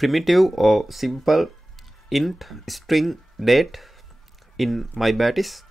primitive or simple int string date in MyBatis.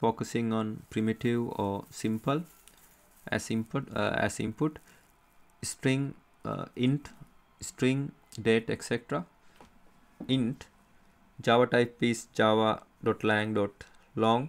Focusing on primitive or simple as input uh, as input string uh, int string date etc int java type is java.lang.long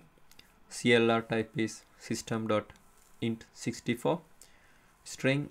clr type is system.int64 string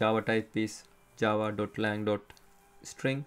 java type is java.lang.string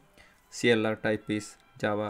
clr type is java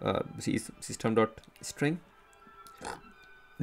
uh, system.string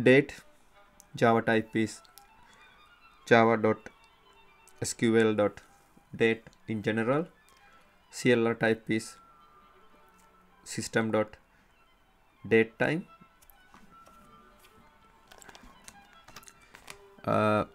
date java type is java.sql.date in general. clr type is system.date time uh,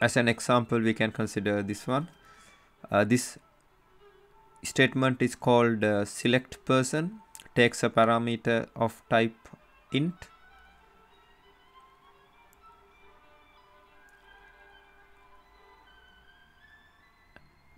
as an example we can consider this one uh, this statement is called uh, select person takes a parameter of type int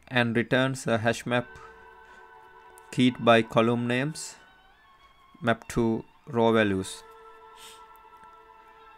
and returns a hash map keyed by column names mapped to row values.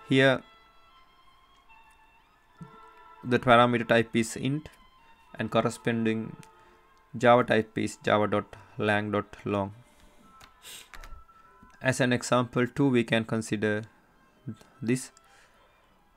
Here the parameter type is int and corresponding java type is java.lang.long. As an example too we can consider this.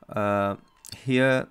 Uh, here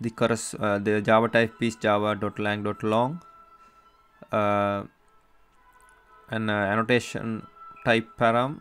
the uh, the java type is java.lang.long uh, an uh, annotation type param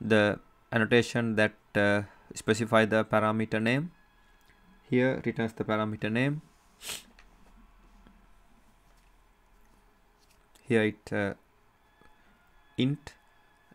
the annotation that uh, specify the parameter name. Here returns the parameter name. Here it uh, int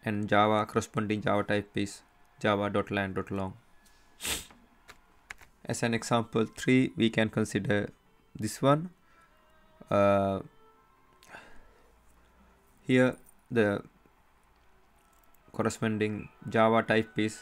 and java corresponding java type is java.lang.long as an example 3 we can consider this one. Uh, here the corresponding java type is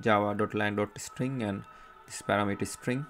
java.lang.string and this parameter string.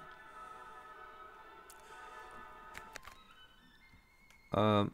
Uh,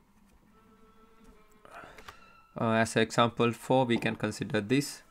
uh, as example 4 we can consider this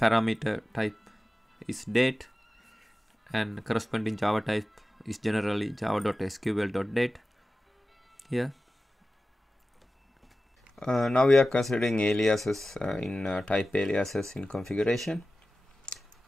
parameter type is date and corresponding java type is generally java.sql.date here. Uh, now we are considering aliases uh, in uh, type aliases in configuration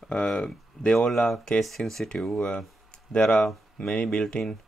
they all are case sensitive uh, there are many built-in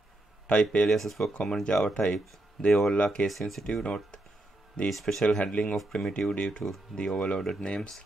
type aliases for common java type. They all are case sensitive not the special handling of primitive due to the overloaded names.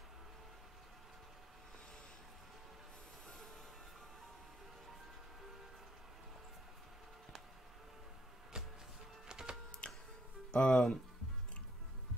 Um,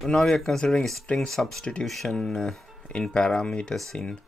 now we are considering string substitution uh, in parameters in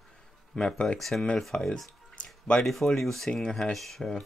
mapper XML files. By default using hash uh,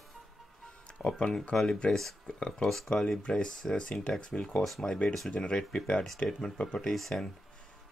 open curly brace uh, close curly brace uh, syntax will cause my MyBatis to generate prepared statement properties and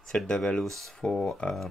set the values for uh,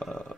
uh,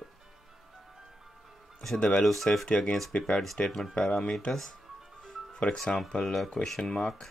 set the value safety against prepared statement parameters. For example question mark.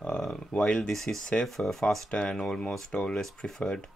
Uh, while this is safe uh, faster and almost always preferred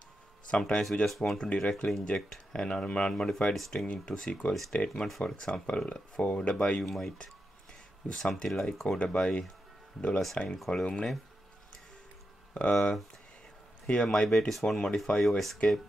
sometimes we just want to directly inject an unmodified string into SQL statement for example for order by you might use something like order by dollar sign column name. Uh, here MyBatis won't modify or escape.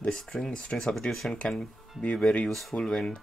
The string string substitution can be very useful when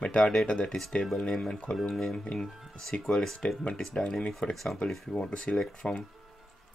metadata that is table name and column name in SQL statement is dynamic. For example if you want to select from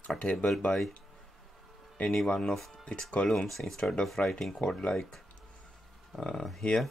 a table by any one of its columns instead of writing code like uh, here.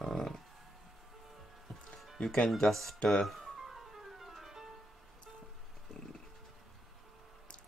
Uh, you can just uh,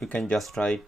you can just write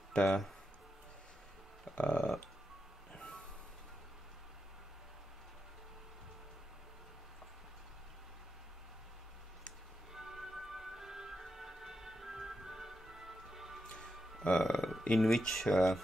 in which uh,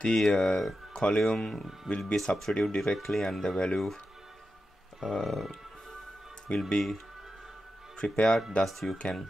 the uh, column will be substituted directly and the value uh, will be prepared. Thus you can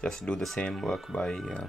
just do the same work by uh,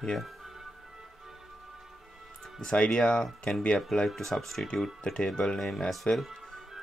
here. This idea can be applied to substitute the table name as well.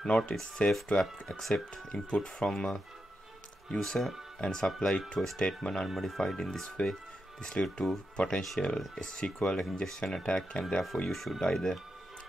Note it's safe to accept input from user and supply it to a statement unmodified in this way this lead to potential SQL injection attack and therefore you should either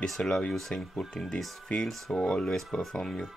disallow user input in these fields or always perform your,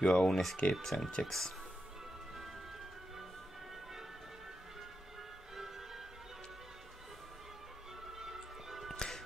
your own escapes and checks.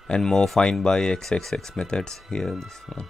And more find by XXX methods here this one.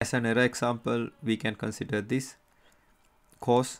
As an error example we can consider this cos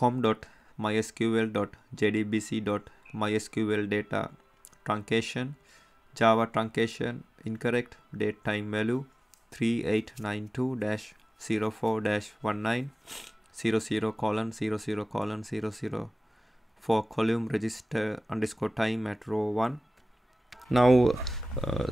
com.mysql.jdbc.mysql data truncation java truncation incorrect date time value 3892-04-19 00 colon 00 colon 00 for column register underscore time at row 1 now uh,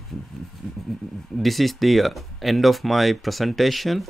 this is the end of my presentation.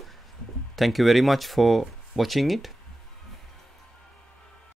Thank you very much for watching it